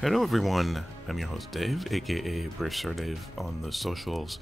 Hello everyone, I'm your host Dave, aka Brave Sir Dave on the socials.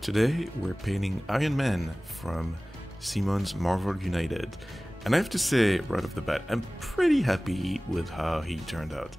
Today we're painting Iron Man from CMON's Marvel United. And I have to say right off the bat, I'm pretty happy with how he turned out.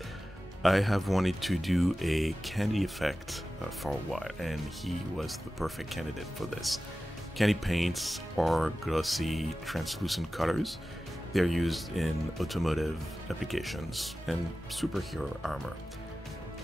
I have wanted to do a candy effect uh, for a while, and he was the perfect candidate for this. Candy paints are glossy, translucent colors. They're used in automotive applications and superhero armor.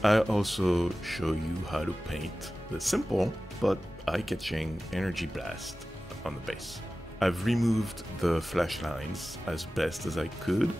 I also show you how to paint the simple but eye-catching energy blast on the base. I've removed the flash lines as best as I could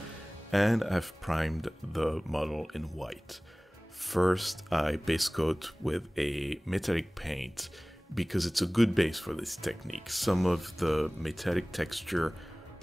and I've primed the model in white. First I base coat with a metallic paint because it's a good base for this technique. Some of the metallic texture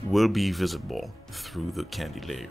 will be visible through the candy layer.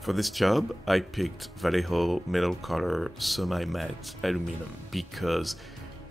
For this job, I picked Vallejo Metal Color Semi-Matte Aluminum because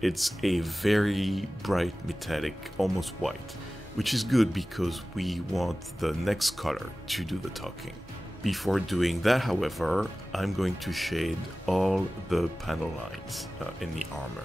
it's a very bright metallic, almost white, which is good because we want the next color to do the talking. Before doing that, however, I'm going to shade all the panel lines uh, in the armor.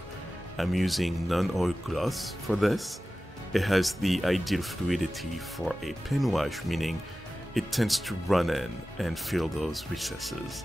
I'm using Nuln Oil gloss for this. It has the ideal fluidity for a pin wash, meaning it tends to run in and fill those recesses.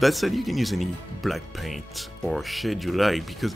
That said, you can use any black paint or shade you like because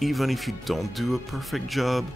even if you don't do a perfect job,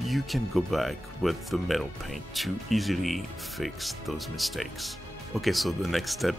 you can go back with the metal paint to easily fix those mistakes. Okay, so the next step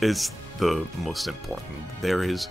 is the most important. There is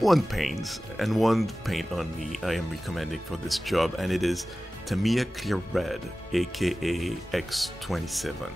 one paint and one paint only I am recommending for this job and it is Tamiya Clear Red aka X27.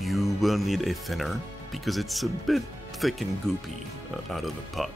You will need a thinner because it's a bit thick and goopy uh, out of the pot.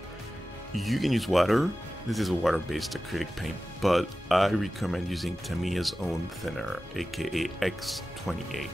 You can use water, this is a water based acrylic paint, but I recommend using Tamiya's own thinner aka X20A.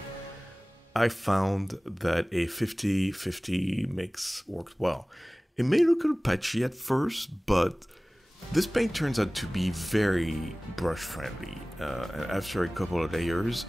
I found that a 50-50 mix worked well. It may look a little patchy at first, but this paint turns out to be very brush friendly. Uh, and after a couple of layers,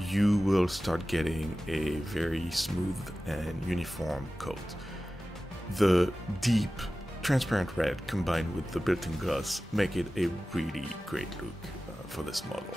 you will start getting a very smooth and uniform coat. The deep, transparent red combined with the built-in gloss make it a really great look uh, for this model.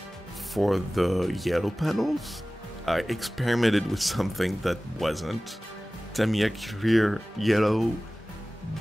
For the yellow panels, I experimented with something that wasn't Tamiya Clear Yellow,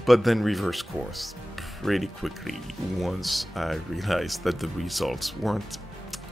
but then reverse course pretty quickly once I realized that the results weren't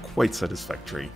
quite satisfactory.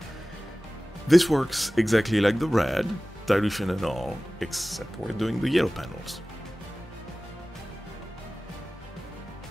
This works exactly like the red, dilution and all, except we're doing the yellow panels.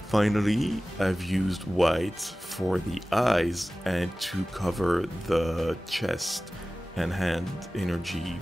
Finally, I've used white for the eyes and to cover the chest and hand energy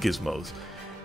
gizmos,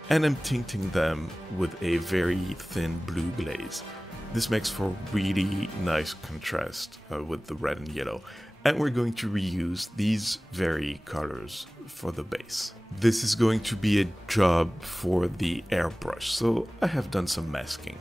and I'm tinting them with a very thin blue glaze. This makes for really nice contrast uh, with the red and yellow, and we're going to reuse these very colors for the base. This is going to be a job for the airbrush, so I have done some masking.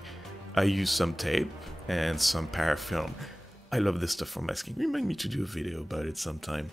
I used some tape and some parafilm. I love this stuff for masking. Remind me to do a video about it sometime.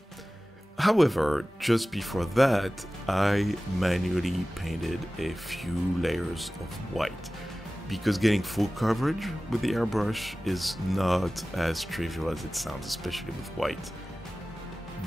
However, just before that, I manually painted a few layers of white because getting full coverage with the airbrush is not as trivial as it sounds, especially with white.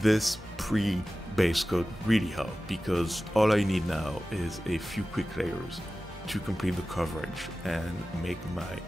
This pre-base coat really helped because all I need now is a few quick layers to complete the coverage and make my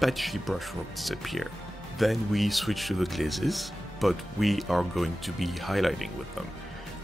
patchy brushwork disappear. Then we switch to the glazes but we are going to be highlighting with them.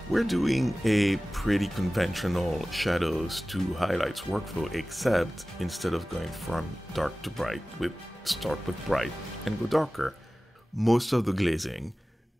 We're doing a pretty conventional shadows to highlights workflow, except instead of going from dark to bright, we start with bright and go darker. Most of the glazing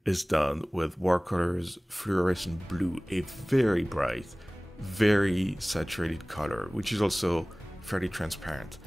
is done with Warcolours fluorescent blue, a very bright, very saturated color, which is also fairly transparent.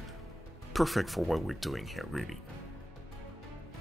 Perfect for what we're doing here, really.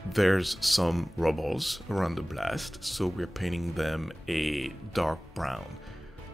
There's some rubbles around the blast, so we're painting them a dark brown,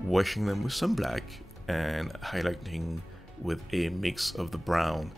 washing them with some black and highlighting with a mix of the brown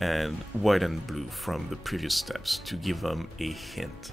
and white and blue from the previous steps to give them a hint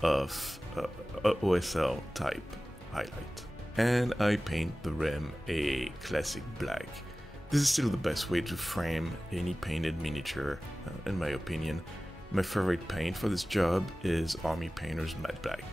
of uh, OSL type highlight. And I paint the rim a classic black. This is still the best way to frame any painted miniature, uh, in my opinion. My favorite paint for this job is Army Painter's Matte Black,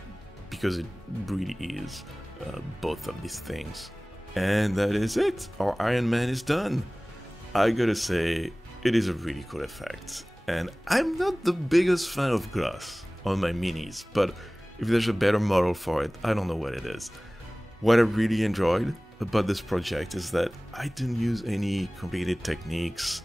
because it really is uh, both of these things. And that is it, our Iron Man is done. I gotta say, it is a really cool effect. And I'm not the biggest fan of glass on my minis, but if there's a better model for it, I don't know what it is. What I really enjoyed about this project is that I didn't use any complicated techniques,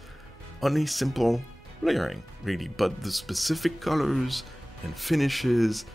only simple layering, really, but the specific colors and finishes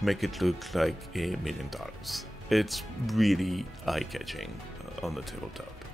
make it look like a million dollars. It's really eye-catching uh, on the tabletop.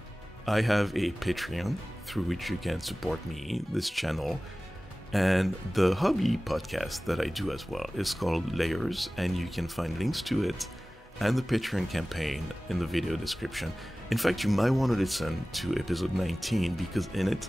I have a Patreon through which you can support me, this channel, and the hobby podcast that I do as well is called Layers, and you can find links to it and the Patreon campaign in the video description. In fact, you might want to listen to episode 19 because in it,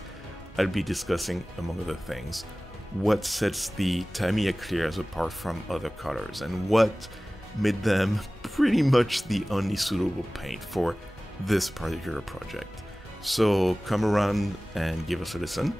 I'll be discussing, among other things, what sets the Tamiya Clears apart from other colors and what made them pretty much the only suitable paint for this particular project. So come around and give us a listen.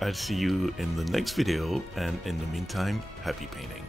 I'll see you in the next video and in the meantime, happy painting.